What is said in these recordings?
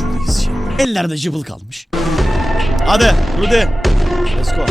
şuradayız ya. Ellerde cıbıl kalmış. Hadi Rudy. Let's go.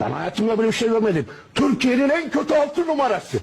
Ben hayatımda böyle bir şey görmedim. Türkiye'nin en kötü altı numarası.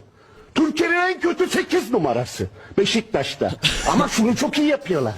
Türkiye'nin en kötü sekiz numarası. Beşiktaş'ta. Ama şunu çok iyi yapıyorlar.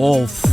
Of.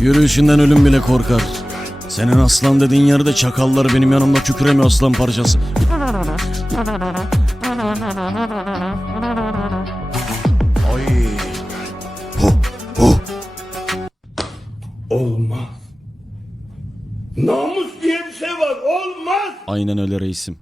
Yürüyüşünden ölüm bile korkar. Senin aslan dediğin yerde çakallar benim yanımda kükremiyor aslan parçası. Ay. Olmaz. Namus diye bir şey var. Olmaz. Aynen öyle reisim.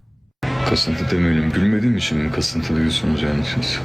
Kasıntı demeyelim. Gülmediğim için mi kasıntı diyorsunuz yani siz?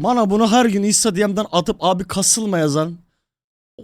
Bana bunu her gün Instagram'dan atıp abi kasılma yazan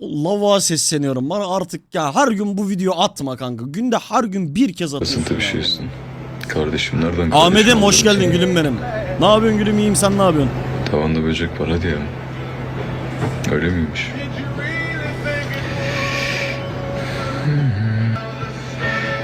o lavuğa sesleniyorum. Bana artık ya her gün bu video atma kanka. Günde her gün bir kez atıyorsun. kasıntı bir şeysin? Kardeşim nereden Ahmet'im hoş geldin sen? gülüm benim. Ne yapıyorsun gülüm iyiyim sen ne yapıyorsun? Tavanda böcek var hadi ya. Öyle miymiş?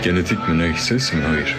Genetik mi ne? Ses mi? Hayır.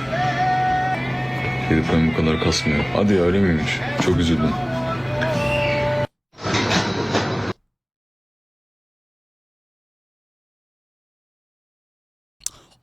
Ben bu kadar kasmıyorum. Hadi ya öyle miymiş? Çok üzüldüm.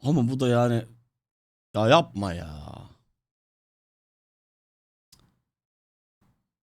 Ama bu da yani ya yapma ya.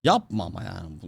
Yapma ama yani bu.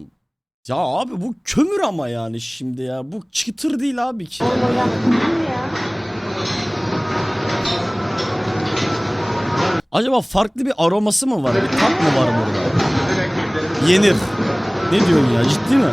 Ya abi bu kömür ama yani şimdi ya. Bu çıtır değil abi ki. Acaba farklı bir aroması mı var? Bir tat mı var burada? Yenir. Ne diyorsun ya? Ciddi mi?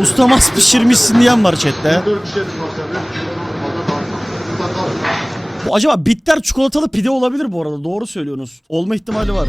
Ustamaz pişirmişsin diyen var chatte. Bu acaba bitter çikolatalı pide olabilir bu arada. Doğru söylüyorsunuz. Olma ihtimali var.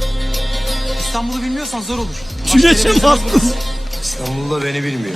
İstanbul'u bilmiyorsan zor olur. Yere attın? İstanbul'da beni bilmiyor.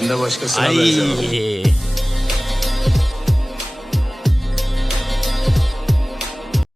Ben de başkasına benzemem. Ay.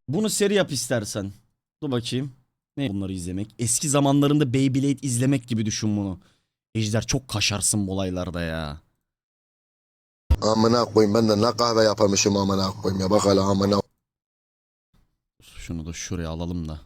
Bunu seri yap istersen. Dur bakayım. Ne bunları izlemek? Eski zamanlarında Beyblade izlemek gibi düşün bunu. Ejder çok kaşarsın bu olaylarda ya. Amına koyayım ben de ne kahve yaparmışım amına koyayım ya bak hele amına Şunu da şuraya alalım da.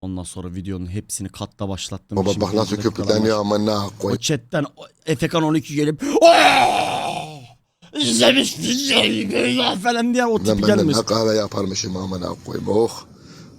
Ondan sonra videonun hepsini katla başlattım. baba Şimdi bak nasıl köpürtleniyor amına O koyayım. chatten Efekan 12 gelip "Aa! İzlemişsin ya falan diye o Ben, tipi ben de gelmesin. ne kahve yaparmışım amına koyayım oh.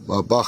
Bak bak.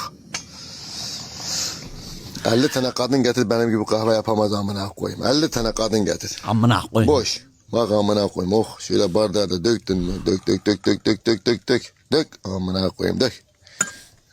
50 tane kadın getir benim gibi kahve yapamaz amına koyayım. 50 tane kadın getir. Amına koyayım. Boş. Bak amına koyayım oh. Şöyle bardağı da döktün mü? Dök dök dök dök dök dök dök dök. Dök amına koyayım dök.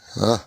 Ha.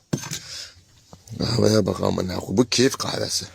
Kahveye bak amına koyayım. Bu keyif kahvesi.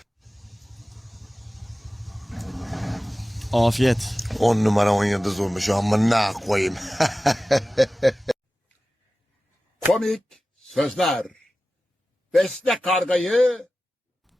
Afiyet. 10 numara 10 yıldız olmuş amına koyayım. Komik sözler. Besle kargayı,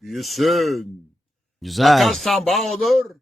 büyüsün. Güzel. Bakarsan bağ olur,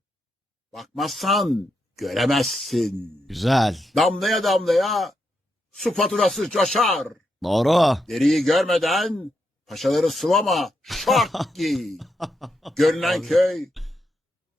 bakmazsan göremezsin. Güzel. Damlaya damlaya su faturası coşar. Doğru. Deriyi görmeden paşaları sıvama, şart giy. Görünen köy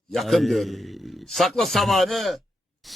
yakındır. Ay. Sakla samanı,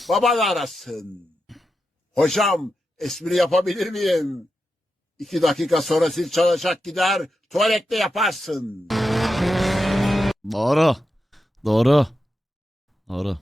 baban arasın. Hocam, espri yapabilir miyim? İki dakika sonra zil çalacak gider, tuvalette yaparsın. Doğru. Doğru. Doğru.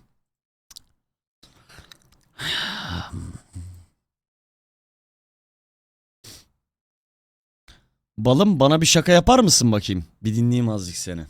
Balım bana bir şaka yapar mısın bakayım? Bir dinleyeyim azıcık seni.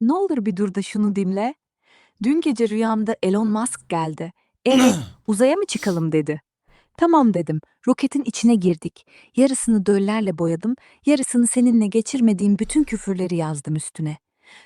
Ne olur bir dur da şunu dinle. Dün gece rüyamda Elon Musk geldi. Evet, uzaya mı çıkalım dedi. Tamam dedim. Roketin içine girdik. Yarısını döllerle boyadım, yarısını seninle geçirmediğim bütün küfürleri yazdım üstüne.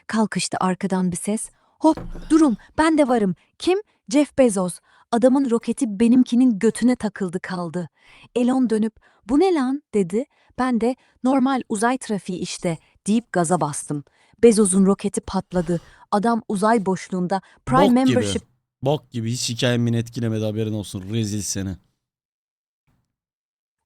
Kalkıştı arkadan bir ses. Hop, durun, ben de varım. Kim? Jeff Bezos. Adamın roketi benimkinin götüne takıldı kaldı. Elon dönüp, bu ne lan dedi. Ben de normal uzay trafiği işte deyip gaza bastım. Bezos'un roketi patladı. Adam uzay boşluğunda Prime Bok Membership gibi. Bok gibi hiç hikayemin etkilemedi haberin olsun. Rezil seni.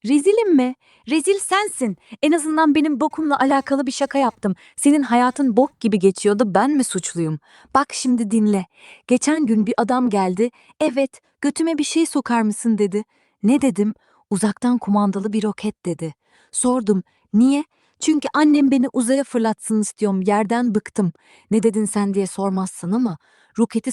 Rezilim mi? Rezil sensin. En azından benim bokumla alakalı bir şaka yaptım. Senin hayatın bok gibi geçiyordu, ben mi suçluyum? Bak şimdi dinle. Geçen gün bir adam geldi. Evet, götüme bir şey sokar mısın dedi. Ne dedim? Uzaktan kumandalı bir roket dedi. Sordum, niye? Çünkü annem beni uzaya fırlatsın istiyorum, yerden bıktım. Ne dedin sen diye sormazsın ama roketi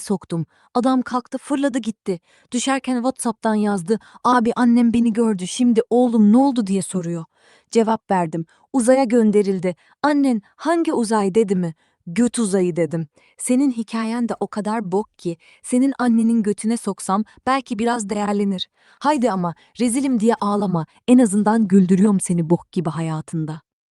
soktum. Adam kalktı fırladı gitti. Düşerken WhatsApp'tan yazdı. Abi annem beni gördü. Şimdi oğlum ne oldu diye soruyor. Cevap verdim. Uzaya gönderildi. Annen hangi uzay dedi mi? Göt uzayı dedim. Senin hikayen de o kadar bok ki senin annenin götüne soksam belki biraz değerlenir. Haydi ama rezilim diye ağlama. En azından güldürüyorum seni bok gibi hayatında.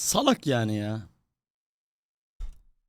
Salak yani ya.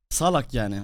Salak yani.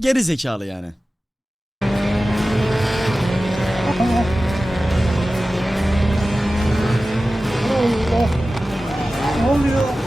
Geri zekalı yani. Ne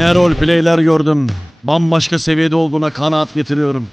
roleplayler gördüm. Bambaşka seviyede olduğuna kanaat getiriyorum.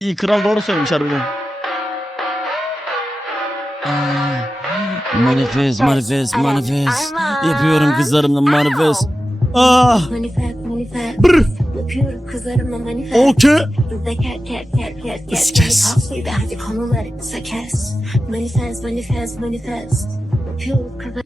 İyi kral doğru söylemiş harbiden. Manifest, manifest, manifest. Yapıyorum kızlarımla manifest. Ah, Manifest, manifest. brr, Yapıyorum kızlarımla manifest. okey. Kes, hadi konuları kes. Manifest, manifest, manifest. Yapıyorum kızlarımla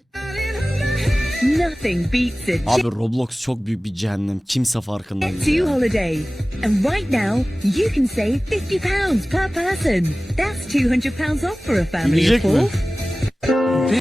Nothing beats a Abi Roblox çok büyük bir cehennem. Kimse farkında değil. Jet2 ya. holiday. And right now, you can save £50 pounds per person. That's £200 pounds off for a family of four.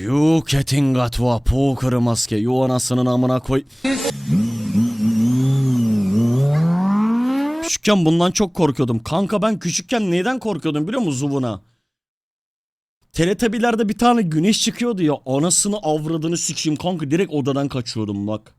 You getting gatwa poker maske. Yo anasının amına koy. Küçükken bundan çok korkuyordum. Kanka ben küçükken neyden korkuyordum biliyor musun Zubuna? Teletabilerde bir tane güneş çıkıyordu ya. Anasını avradını sikeyim kanka. Direkt odadan kaçıyordum bak.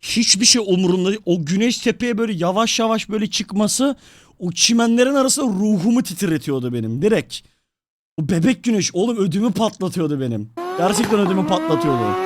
Hiçbir şey umurumda değil. O güneş tepeye böyle yavaş yavaş böyle çıkması o çimenlerin arasında ruhumu titretiyordu benim direkt. O bebek güneş oğlum ödümü patlatıyordu benim. Gerçekten ödümü patlatıyordu.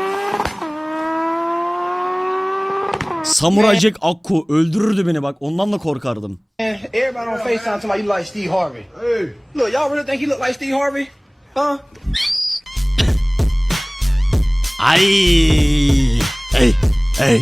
Samuray Jack Akku öldürürdü beni bak ondan da korkardım. Everybody on FaceTime talking about you like Steve Harvey. Hey. Look, y'all really think he look like Steve Harvey? Huh? Ay! Ey! Ey!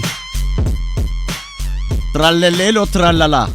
Trallelelo trallala.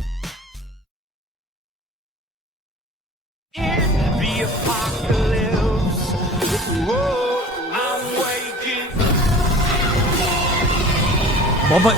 Baba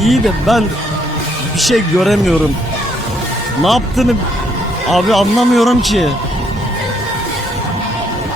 iyi de ben bir şey göremiyorum. Ne yaptığını abi anlamıyorum ki.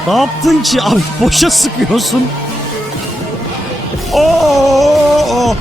Ne yaptın ki abi boşa sıkıyorsun. Oo!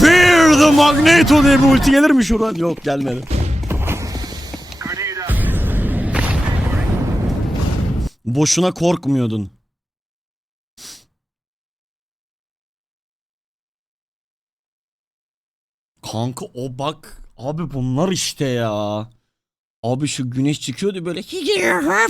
Fear the Magneto diye bir ulti gelir mi şuradan? Yok gelmedi. Boşuna korkmuyordun. Kanka o bak abi bunlar işte ya. Abi şu güneş çıkıyordu böyle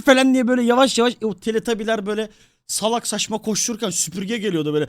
falan diye böyle yavaş yavaş o teletabiler böyle salak saçma koştururken süpürge geliyordu böyle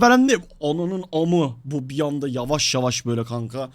falan diye ananın amı bu bir anda yavaş yavaş böyle kanka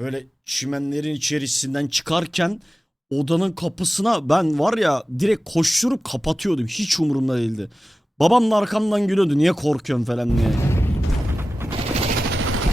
böyle çimenlerin içerisinden çıkarken odanın kapısına ben var ya direkt koşturup kapatıyordum hiç umurumda değildi. Babam da arkamdan gülüyordu niye korkuyorsun falan diye.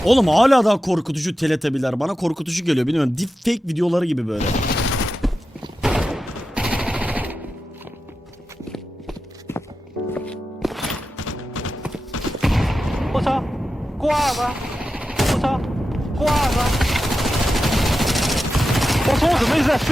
Oğlum hala daha korkutucu teletebiler. Bana korkutucu geliyor bilmiyorum. Deepfake videoları gibi böyle.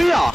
Şimdi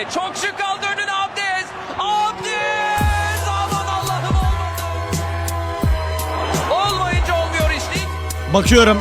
geldi. Çok şık kaldı önüne Abdez. Abdez! Aman Allah'ım olmadı. Olmayınca olmuyor işte. Bakıyorum.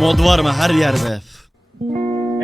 Mod var mı her yerde?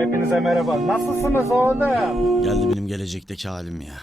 Hepinize merhaba. Nasılsınız oğlum? Geldi benim gelecekteki halim ya.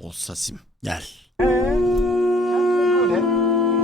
Olsa sim. Gel. Ee,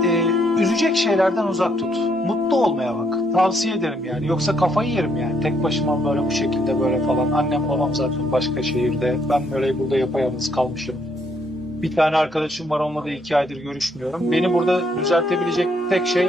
ee üzecek şeylerden uzak tut. Mutlu olmaya bak. Tavsiye ederim yani. Yoksa kafayı yerim yani. Tek başıma böyle bu şekilde böyle falan. Annem babam zaten başka şehirde. Ben böyle burada yapayalnız kalmışım. Bir tane arkadaşım var onunla da iki aydır görüşmüyorum. Beni burada düzeltebilecek tek şey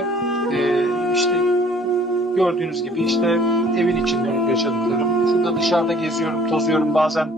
e, işte gördüğünüz gibi işte evin içinde yaşadıklarım. Şurada dışarıda geziyorum, tozuyorum. Bazen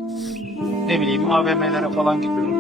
ne bileyim AVM'lere falan gidiyorum.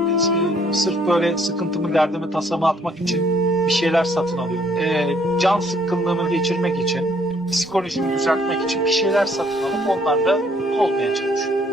Sırf böyle sıkıntımı, derdimi, tasamı atmak için bir şeyler satın alıyorum. E, can sıkkınlığımı geçirmek için, psikolojimi düzeltmek için bir şeyler satın alıp onlarla olmaya çalışıyorum.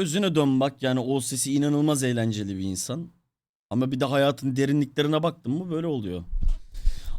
Özüne dön bak yani o sesi inanılmaz eğlenceli bir insan. Ama bir de hayatın derinliklerine baktın mı böyle oluyor.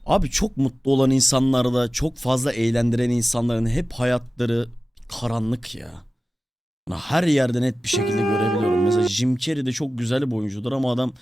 Abi çok mutlu olan insanlarda çok fazla eğlendiren insanların hep hayatları karanlık ya. Her yerde net bir şekilde görebiliyorum. Mesela Jim Carrey de çok güzel bir oyuncudur ama adam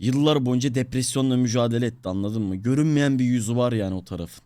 yıllar boyunca depresyonla mücadele etti anladın mı? Görünmeyen bir yüzü var yani o tarafın.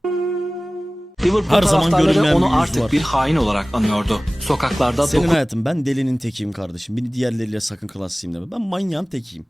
Liverpool Her zaman görünmeyen bir onu yüz artık var. bir hain olarak anıyordu. Sokaklarda Senin hayatın ben delinin tekiyim kardeşim. Beni diğerleriyle sakın kıyaslayayım deme. Ben manyağın tekiyim.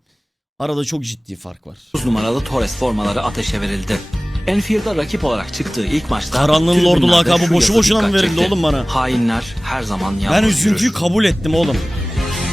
Arada çok ciddi fark var. 9 numaralı Torres formaları ateşe verildi. Enfield'a rakip olarak çıktığı ilk maçta Karanlığın lordu lakabı şu boşu boşuna mı verildi çekti. oğlum bana? Hainler her zaman Ben yalnız üzüntüyü yürür. kabul ettim oğlum.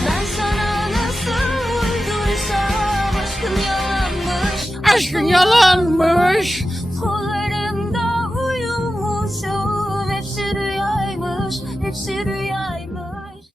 Ben sana nasıl uyduysam aşkın yalanmış. Aşkın yalanmış. Kollarımda uyumuşum. Hepsi rüyaymış. Hepsi rüyaymış.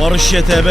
Barış YTB.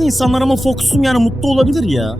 Aptal insanlar ama fokusum yani mutlu olabilir ya.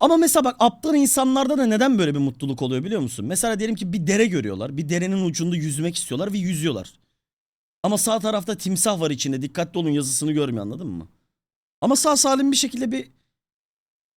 Ama mesela bak aptal insanlarda da neden böyle bir mutluluk oluyor biliyor musun? Mesela diyelim ki bir dere görüyorlar. Bir derenin ucunda yüzmek istiyorlar ve yüzüyorlar. Ama sağ tarafta timsah var içinde. Dikkatli olun yazısını görmüyor anladın mı? Ama sağ salim bir şekilde bir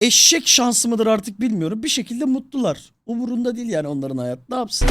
eşek şansı mıdır artık bilmiyorum. Bir şekilde mutlular. Umurunda değil yani onların hayat. Ne yapsın?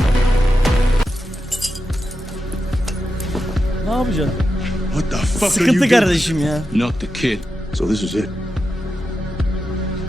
Ne yapacaksın? What the fuck Sıkıntı kardeşim ya. Not the kid. So this is it.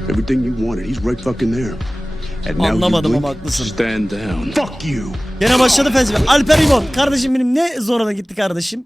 Everything you wanted, he's right fucking there. And now you Anlamadım ama haklısın. Stand down. Fuck you. Gene başladı felsefe. Alper İbon. Kardeşim benim ne zoruna gitti kardeşim.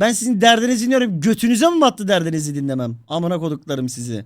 Ben sizin derdinizi dinliyorum. Götünüze mi battı derdinizi dinlemem? Amına koduklarım sizi.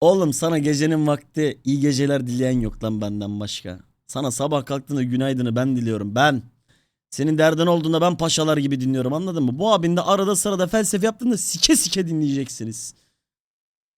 Oğlum sana gecenin vakti iyi geceler dileyen yok lan benden başka. Sana sabah kalktığında günaydını ben diliyorum. Ben. Senin derdin olduğunda ben paşalar gibi dinliyorum anladın mı? Bu abin de arada sırada felsefe yaptığında sike sike dinleyeceksiniz.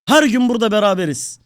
Her gün burada beraberiz.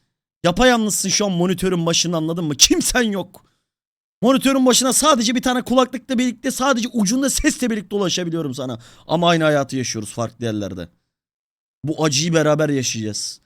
Yapayalnızsın şu an monitörün başında anladın mı? Kimsen yok. Monitörün başına sadece bir tane kulaklıkla birlikte sadece ucunda sesle birlikte ulaşabiliyorum sana. Ama aynı hayatı yaşıyoruz farklı yerlerde. Bu acıyı beraber yaşayacağız.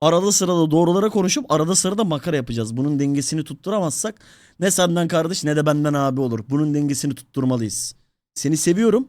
Arada sırada doğrulara konuşup arada sırada makara yapacağız. Bunun dengesini tutturamazsak ne senden kardeş ne de benden abi olur. Bunun dengesini tutturmalıyız. Seni seviyorum.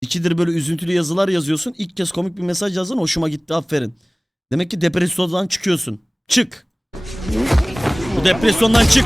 İkidir böyle üzüntülü yazılar yazıyorsun. İlk kez komik bir mesaj yazdın hoşuma gitti aferin. Demek ki depresyondan çıkıyorsun. Çık. Bu depresyondan çık.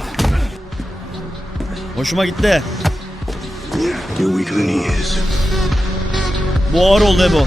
Hoşuma gitti. Bu ağır oldu Ebo.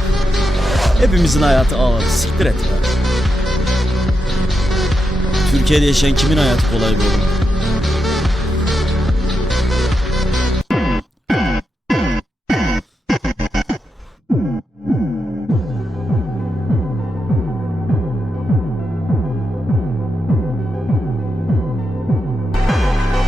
Hepimizin hayatı ağır. Siktir et be. Türkiye'de yaşayan kimin hayatı kolay böyle?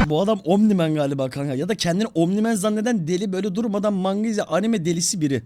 Bu adam Omniman galiba kanka. Ya da kendini Omniman zanneden deli böyle durmadan manga izle anime delisi biri.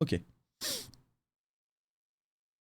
Okey.